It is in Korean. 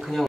그냥